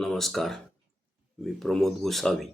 नमस्कार. मी प्रमोद गोसावी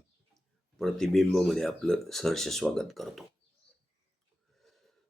प्रतिबिंबमध्ये आपलं सहर्ष स्वागत करतो.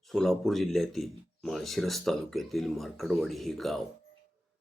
सोलापूर जिल्ह्यातील माळशिरस तालुक्यातील मार्कडवाडी हे गाव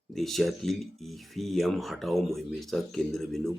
देशातील ई व्ही एम हटाव मोहिमेचा केंद्रबिंदू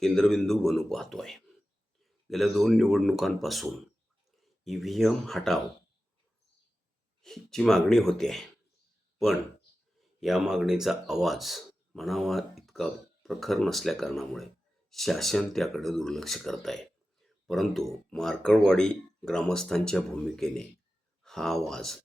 केंद्रबिंदू बनू पाहतो आहे. गेल्या दोन निवडणुकांपासून ई व्ही एम हटाव ची मागणी होते आहे. पण या मागणीचा आवाज म्हणावा इतका प्रखर नसल्याकारणामुळे शासन त्याकडे दुर्लक्ष करत आहे परंतु मार्कडवाडी ग्रामस्थांच्या भूमिकेने हा आवाज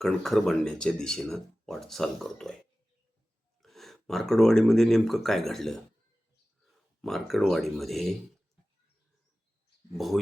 कणखर बनण्याच्या दिशेनं वाटचाल करतो आहे मार्कडवाडीमध्ये नेमकं काय घडलं? मार्कडवाडीमध्ये बहु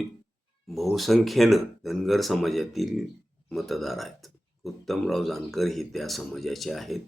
बहुसंख्येनं धनगर समाजातील मतदार आहेत. उत्तमराव जानकर हे त्या समाजाचे आहेत.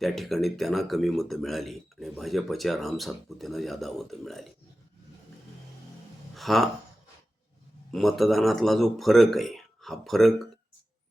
त्या ठिकाणी त्यांना कमी मतं मिळाली आणि भाजपच्या राम सातपुतेनं जादा मतं मिळाली. हा मतदानातला जो फरक आहे हा फरक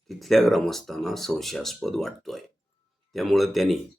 तिथल्या ग्रामस्थांना संशयास्पद वाटतो आहे त्यामुळं त्यांनी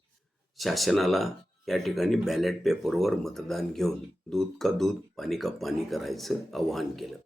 शासनाला या ठिकाणी बॅलेट पेपरवर मतदान घेऊन दूध का दूध पाणी का पाणी करायचं आवाहन केलं.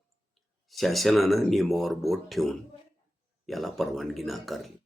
शासनानं नियमावर बोट ठेवून याला परवानगी नाकारली.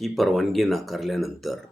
ही परवानगी नाकारल्यानंतर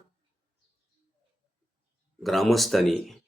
ग्रामस्थांनी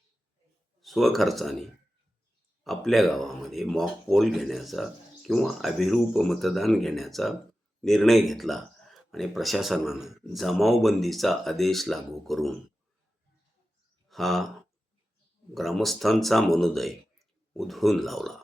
स्वखर्चाने आपल्या गावामध्ये मॉक पोल घेण्याचा किंवा अभिरूप मतदान घेण्याचा निर्णय घेतला आणि प्रशासनानं जमावबंदीचा आदेश लागू करून हा ग्रामस्थांचा मनोदय उधळून लावला.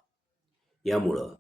यामुळं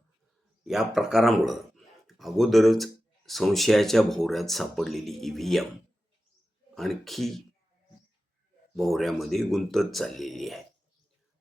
या प्रकारामुळं अगोदरच संशयाच्या भोवऱ्यात सापडलेली ई व्ही एम आणखी भोवऱ्यामध्ये गुंतत चाललेली आहे.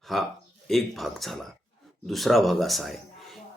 हा एक भाग झाला. दुसरा भाग असा आहे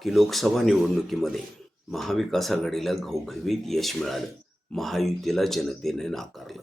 की लोकसभा निवडणुकीमध्ये महाविकास आघाडीला घवघवीत यश मिळालं. महायुतीला जनतेने नाकारलं.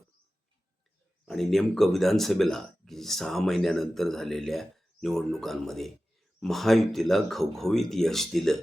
आणि नेमकं विधानसभेला की सहा महिन्यानंतर झालेल्या निवडणुकांमध्ये महायुतीला घवघवीत यश दिलं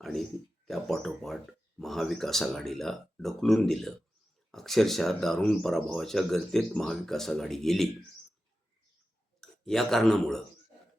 आणि त्या पाठोपाठ महाविकास आघाडीला ढकलून दिलं. अक्षरशः दारुण पराभवाच्या गर्तेत महाविकास आघाडी गेली. या कारणामुळं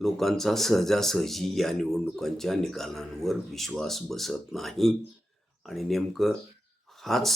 लोकांचा सहजासहजी या निवडणुकांच्या निकालांवर विश्वास बसत नाही आणि नेमकं हाच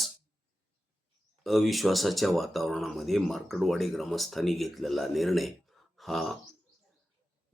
अविश्वासाच्या वातावरणामध्ये मार्कडवाडी ग्रामस्थांनी घेतलेला निर्णय हा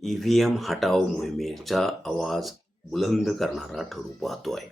ई व्ही एम हटाव मोहिमेचा आवाज बुलंद करणारा ठरू पाहतो आहे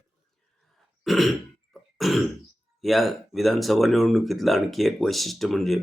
या विधानसभा निवडणुकीतलं आणखी एक वैशिष्ट्य म्हणजे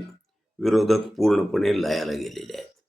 विरोधक पूर्णपणे लयाला गेलेले आहेत.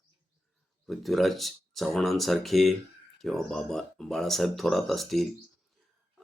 पृथ्वीराज चव्हाणांसारखे किंवा बाबा बाळासाहेब थोरात असतील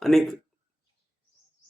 अनेक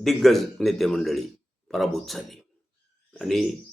दिग्गज नेते मंडळी पराभूत झाली. आणि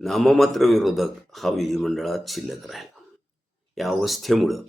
नाममात्र विरोधक हा विधिमंडळात शिल्लक राहिला. या अवस्थेमुळं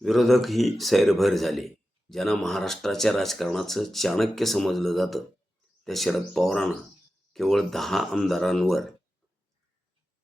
विरोधक ही सैरभैर झाले. ज्यांना महाराष्ट्राच्या राजकारणाचं चाणक्य समजलं जातं त्या शरद पवारांना केवळ दहा आमदारांवर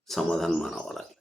समाधान मानावं लागलं.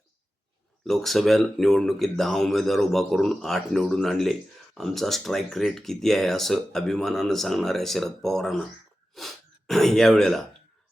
लोकसभा निवडणुकीत दहा उमेदवार उभा करून आठ निवडून आणले. आमचा स्ट्राईक रेट किती आहे असं अभिमानानं सांगणाऱ्या शरद पवारांना यावेळेला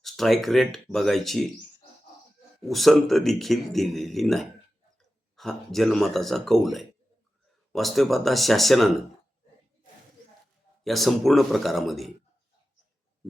स्ट्राईक रेट बघायची उसंत देखील दिलेली नाही. हा जनमताचा कौल आहे. वास्तव आता शासनानं या संपूर्ण प्रकारामध्ये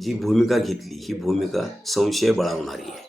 जी भूमिका घेतली ही भूमिका संशय बळावणारी आहे.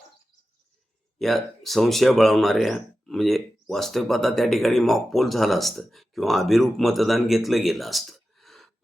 या संशय बळावणाऱ्या म्हणजे वास्तविक त्या ठिकाणी मॉकपोल झालं असतं किंवा अभिरूप मतदान घेतलं गेलं असतं.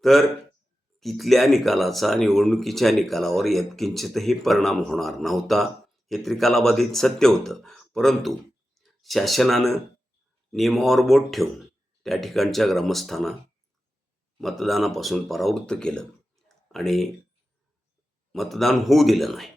तर तिथल्या निकालाचा निवडणुकीच्या निकालावर यत्किंचितही परिणाम होणार नव्हता. हे त्रिकालाबाधित सत्य होतं. परंतु शासनानं नियमावर बोट ठेवून त्या ठिकाणच्या ग्रामस्थांना मतदानापासून परावृत्त केलं आणि मतदान होऊ दिलं नाही.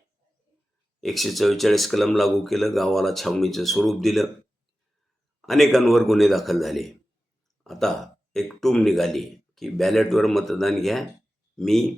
एकशे चव्वेचाळीस कलम लागू केलं गावाला छावणीचं स्वरूप दिलं. अनेकांवर गुन्हे दाखल झाले. आता एक टूम निघाली की बॅलेटवर मतदान घ्या मी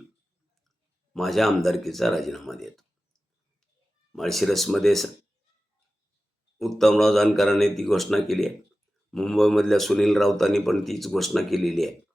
माझ्या आमदारकीचा राजीनामा देतो. माळशिरसमध्ये स उत्तमराव जानकरांनी ती घोषणा केली आहे. मुंबईमधल्या सुनील राऊतांनी पण तीच घोषणा केलेली आहे.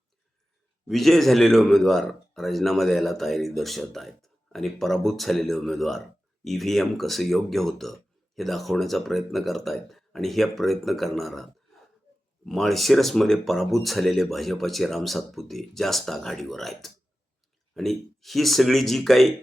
विजय झालेले उमेदवार राजीनामा द्यायला तयारी दर्शवत आहेत आणि पराभूत झालेले उमेदवार ई व्ही एम कसं योग्य होतं हे दाखवण्याचा प्रयत्न करतायत. आणि हे प्रयत्न करणारा माळशिरसमध्ये पराभूत झालेले भाजपाचे राम सातपुते जास्त आघाडीवर आहेत. आणि ही सगळी जी काही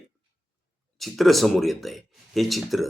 चित्र समोर येत आहे हे चित्र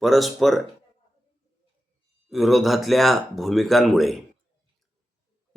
परस्पर विरोधातल्या भूमिकांमुळे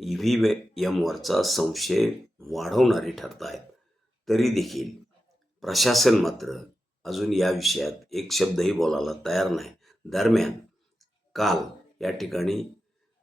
ई व्ही एमवरचा संशय वाढवणारी ठरत आहेत तरी देखील प्रशासन मात्र अजून या विषयात एक शब्दही बोलायला तयार नाही. दरम्यान काल या ठिकाणी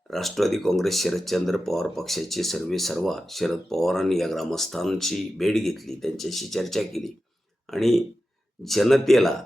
राष्ट्रवादी काँग्रेस शरदचंद्र पवार पक्षाचे सर्वे सर्वा शरद पवारांनी या ग्रामस्थांची भेट घेतली त्यांच्याशी चर्चा केली आणि जनतेला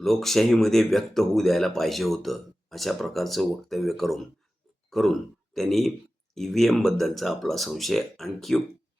लोकशाहीमध्ये व्यक्त होऊ द्यायला पाहिजे होतं अशा प्रकारचं वक्तव्य करून करून त्यांनी ई व्ही एमबद्दलचा आपला संशय आणखी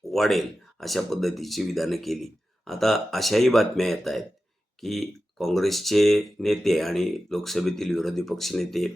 वाढेल अशा पद्धतीची विधानं केली. आता अशाही बातम्या येत आहेत की काँग्रेसचे नेते आणि लोकसभेतील विरोधी पक्षनेते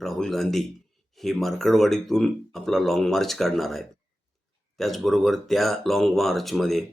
राहुल गांधी हे मार्कडवाडीतून आपला लाँग मार्च काढणार आहेत. त्याचबरोबर त्या लाँग मार्चमध्ये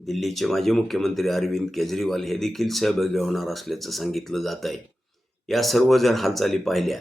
दिल्लीचे माजी मुख्यमंत्री अरविंद केजरीवाल हे देखील सहभागी होणार असल्याचं सांगितलं जात आहे. या सर्व जर हालचाली पाहिल्या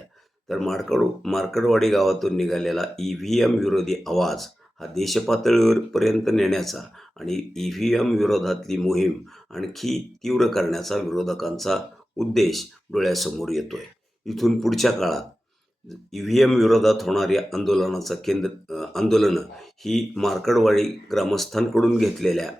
तर मार्कड मार्कडवाडी गावातून निघालेला ई व्ही एम विरोधी आवाज हा देशपातळीवरपर्यंत नेण्याचा आणि ई व्ही एम विरोधातली मोहीम आणखी तीव्र करण्याचा विरोधकांचा उद्देश डोळ्यासमोर येतोय. इथून पुढच्या काळात ई व्ही एम विरोधात होणाऱ्या आंदोलनाचा केंद्र आंदोलनं ही मार्कडवाडी ग्रामस्थांकडून घेतलेल्या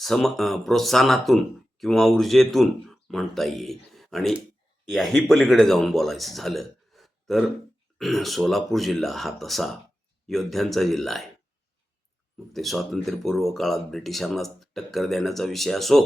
सम प्रोत्साहनातून किंवा ऊर्जेतून म्हणता येईल. आणि याही पलीकडे जाऊन बोलायचं झालं तर सोलापूर जिल्हा हा तसा योद्ध्यांचा जिल्हा आहे. मग ते स्वातंत्र्यपूर्व काळात ब्रिटिशांना टक्कर देण्याचा विषय असो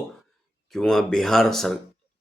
किंवा बिहार सर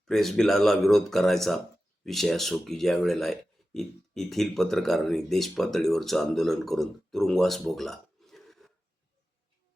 प्रेस बिलाला विरोध करायचा विषय असो की ज्या वेळेला इ येथील पत्रकारांनी देशपातळीवरचं आंदोलन करून तुरुंगवास भोगला.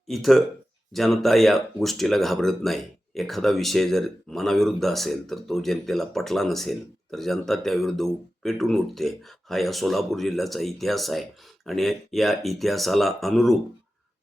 इथं जनता या गोष्टीला घाबरत नाही. एखादा विषय जर मनाविरुद्ध असेल तर तो जनतेला पटला नसेल तर जनता त्याविरुद्ध पेटून उठते. हा या सोलापूर जिल्ह्याचा इतिहास आहे आणि या इतिहासाला अनुरूप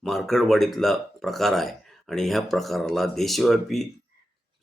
मार्कडवाडीतला प्रकार आहे आणि ह्या प्रकाराला देशव्यापी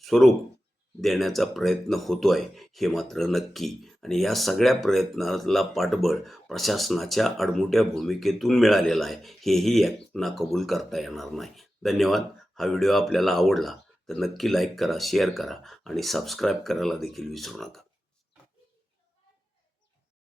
स्वरूप देण्याचा प्रयत्न होतो आहे हे मात्र नक्की. आणि या सगळ्या प्रयत्नाला पाठबळ प्रशासनाच्या आडमुठ्या भूमिकेतून मिळालेलं आहे. हेही नाकबूल करता येणार नाही. धन्यवाद. हा व्हिडिओ आपल्याला आवडला तर नक्की लाईक करा शेअर करा आणि सबस्क्राईब करायला देखील विसरू नका.